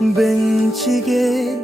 ಬೆಂಚಿಗೆ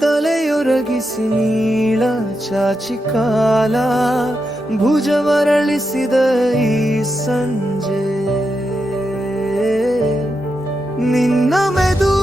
ತಲೆಯೊರಗಿಸಿ ನೀಳ ಚಾಚಿ ಕಾಲ ಭುಜವರಳಿಸಿದ ಈ ಸಂಜೆ. ನಿನ್ನ ಮೆದು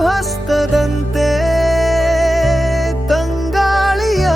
ಹಸ್ತದಂತೆ ತಂಗಾಳಿಯ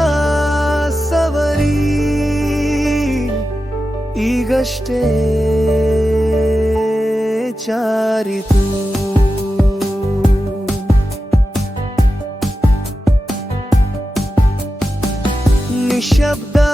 ಸವರಿ ಈಗಷ್ಟೇ ಚಾರಿತು. शब्द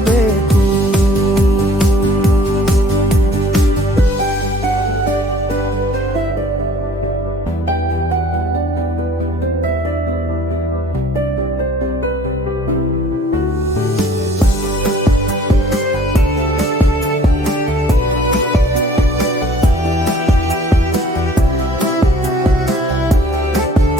বেকুব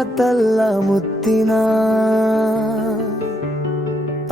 ಮಾತಲ್ಲ ಮುತ್ತಿನ.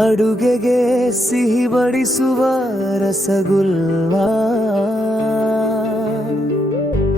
ಅಡುಗೆಗೆ ಸಿಹಿ ಬಡಿಸುವ ರಸಗುಲ್ಲ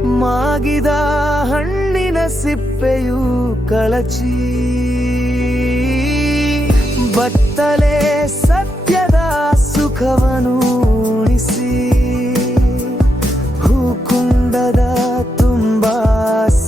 ಮಾಗಿದ ಹಣ್ಣಿನ ಸಿಪ್ಪೆಯು ಕಳಚಿ. ಬತ್ತಲೆ ಸತ್ಯದ ಸುಖವನು.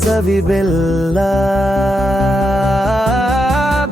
ಸವಿ ಬೆಲ್ಲ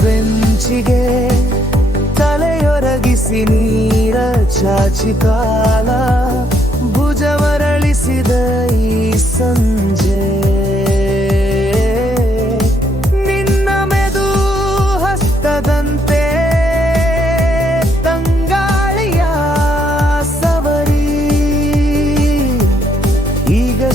ಬೆಂಚಿಗೆ ತಲೆಯೊರಗಿಸಿ ನೀರ ಚಾಚಿ ಕಾಲ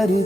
tumhari